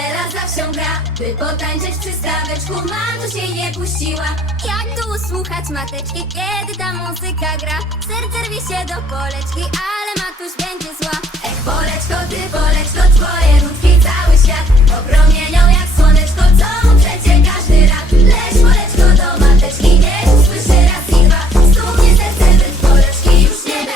teraz zawsze gra By potańczyć przy staweczku. Manu się nie puściła. Jak tu usłuchać mateczki Kiedy ta muzyka gra. Serce rwie się do poleczki Ale Matuś będzie zła.